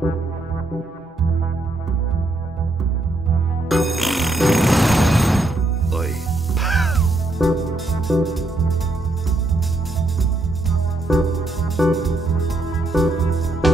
Oi.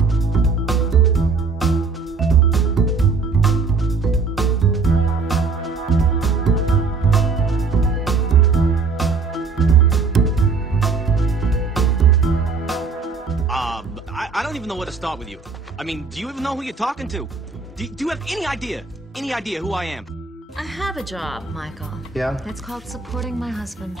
I don't even know where to start with you. I mean, do you even know who you're talking to? Do, do you have any idea, any idea who I am? I have a job, Michael. Yeah? It's called supporting my husband.